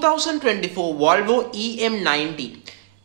2024 Volvo EM90.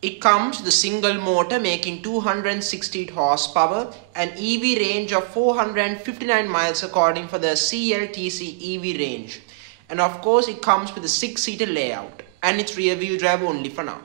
It comes with a single motor making 260 horsepower and EV range of 459 miles according for the CLTC EV range. And of course it comes with a 6-seater layout and it's rear wheel drive only for now.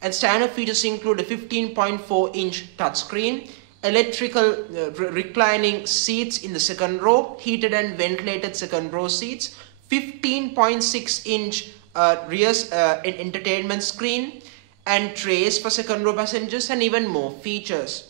And standard features include a 15.4 inch touchscreen, electrical uh, reclining seats in the second row, heated and ventilated second row seats, 15.6 inch uh, rear uh, entertainment screen and trays for second row passengers and even more features.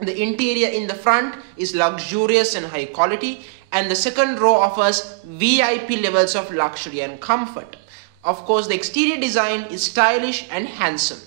The interior in the front is luxurious and high quality and the second row offers VIP levels of luxury and comfort. Of course, the exterior design is stylish and handsome.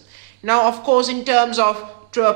Now, of course, in terms of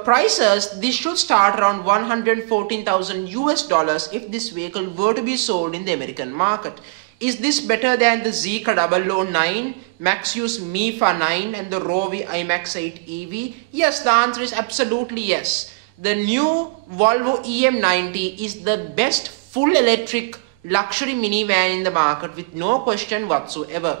prices, this should start around 114,000 US dollars if this vehicle were to be sold in the American market. Is this better than the Zeekr 009, Maxus MIFA 9 and the Roewe IMAX 8 EV? Yes, the answer is absolutely yes. The new Volvo EM90 is the best full electric luxury minivan in the market with no question whatsoever.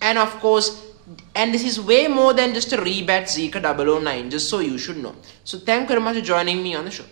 And of course, and this is way more than just a rebadged Zeekr 009, just so you should know. So thank you very much for joining me on the show.